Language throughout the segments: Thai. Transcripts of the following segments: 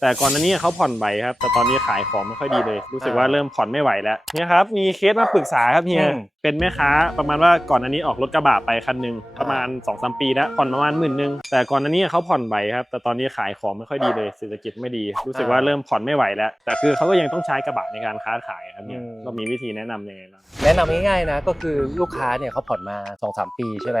แต่ก่อนหน้านี้เขาผ่อนใบครับ แต่ตอนนี้ขายของไม่ค่อยดีเลย รู้สึกว่าเริ่มผ่อนไม่ไหวแล้วเนี่ยครับ มีเคสมาปรึกษาครับเฮียเป็นแม่ค้าประมาณว่าก่อนหน้านี้ออกรถกระบะไปคันหนึ่งประมาณ2อสปีแล้วผ่อนประมาณหมื่นหนึ่งแต่ก่อนหน้านี้เขาผ่อนใบครับ แต่ตอนนี้ขายของไม่ค่อยดีเลยเศรษฐกิจไม่ดี รู้สึกว่าเริ่มผ่อนไม่ไหวแล้ว แต่คือเขาก็ยังต้องใช้กระบะในการค้าขายครับเนี่ยเรามีวิธีแนะนำยังไงบ้างแนะนำง่ายๆนะก็คือลูกค้าเนี่ยเขาผ่อนมา 2-3 ปีใช่ไหม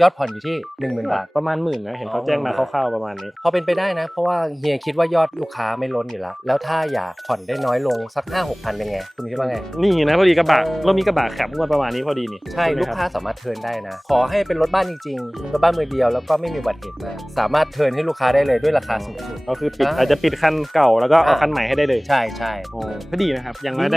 ยอดผ่อนอยู่ที่ 10,000 บาท ประมาณหมื่นนะเห็นเขาแจ้งมาคร่าวๆประมาณนี้พอเป็นไปได้นะ เพราะว่าเฮียคิดว่ายอดลูกค้าไม่ล้นอยู่แล้วแล้วถ้าอยากผ่อนได้น้อยลงสัก5 6พันเป็นไงคุณคิดว่าไงนี่นะพอดีกระบะเออเรามีกระบะแคปงวดประมาณนี้พอดีนี่ใช่ไหมลูกรับค้าสามารถเทิร์นได้นะ ขอให้เป็นรถบ้านจริงๆรถบ้านมือเดียวแล้วก็ไม่มีอุบัติเหตุมาสามารถเทิร์นให้ลูกค้าได้เลยด้วยราคาสูงสุด ก็คือปิดใช่อาจจะปิดคันเก่าแล้วก็เอาอะคันใหม่ให้ได้เลยใช่ใช่ โอ้ก็ดีนะครับยังไม่ไ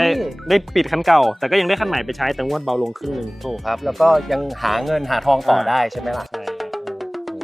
ด้ดี ได้ปิดคันเก่า แต่ก็ยังได้คันใหม่ไปใช้แต่งวดเบาลงครึ่งหนึ่งถูกครับแล้วก็ยังหาเงินหาทองต่อได้ใช่ไหมล่ะ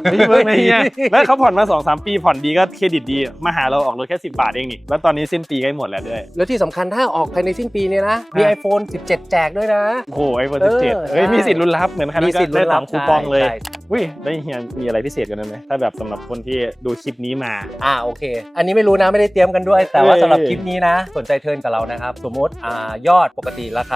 ไม่เฮ้ยเนะเฮียแล้วเขาผ่อนมา2อสปีผ่อนดีก็เครดิตดี มาหาเราออกรถแค่ 10 บาทเองนี่ แล้วตอนนี้สิ้นปีใกล้หมดแล้วด้วย แล้วที่สำคัญถ้าออกภายในสิ้นปีเนี่ยนะ มีอะ iPhone 17 แจกด้วยนะ โอ้โหไอโฟนเออสิบเจ็ดเฮ้ยมีสิทธิ์ลุ้นรับเหมือนคันนี้ก็สิทธิ์ได้ลุ้นสรัอบงคูปองเลย ใช่ อุ้ยได้เฮียมีอะไรพิเศษกันไหมถ้าแบบสำหรับคนที่ดูคลิปนี้มา อ่าโอเค อันนี้ไม่รู้นะไม่ได้เตรียมกันด้วย แต่ว่าเอ้ยสำหรับคลิปนี้นะ สนใจเทิร์นกับเรานะครับ สมมติอ่ายอดปกติราคา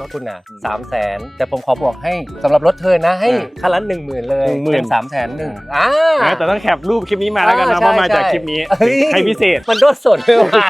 รถคุณอะสามแสนแต่ผมขอบวกให้สำหรับรถเทิร์นนะให้อ่าคันละหนึ่งหมื่นเลย10,000เป็นสามแสนหนึ่งอ่านะแต่ต้องแคปรูปคลิปนี้มาแล้วกันนะอ่าเพราะมาใช่จากคลิปนี้เฮ้ยให้พิเศษ มันโดดสดเลยว่ะ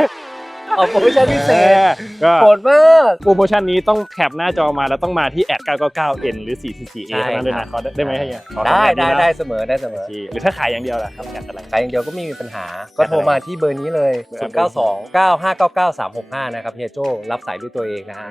เอาโปรโมชั่นพิเศษก็โหดมากโปรโมชั่นนี้ต้องแคปหน้าจอมาแล้วต้องมาที่แอด 999N หรือ 444A ใช่เท่านั้นด้วยนะครับขอได้ได้ไหมให้เนี่ยขอได้คำแนะได้นำนะได้เสมอได้เสมโออเคหรือถ้าขายอย่างเดียวล่ะครับแอดอะไรขายอย่างเดียวก็ไม่มีปัญหา ก็โทรมาที่เบอร์นี้เลยเบอร์0 9 2 9 5 9 9 3 6 5 นะครับเฮียโจรับสายด้วยตัวเองนะฮะ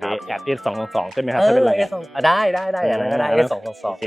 เออแอด S 2 2 2ใช่ไหมครับถ้าเป็นไรเอสองได้ได้ได้อะไรก็ได้เอเออสองสองสองโอเค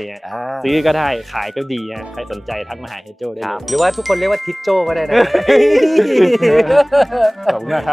ซื้อก็ได้ขายก็ดีนะใครสนใจทักมาหาเฮโจได้คเลรับยหรือว่าทุกคนเรียกว่าทิศโจก็ได้นะขอบคุณมาก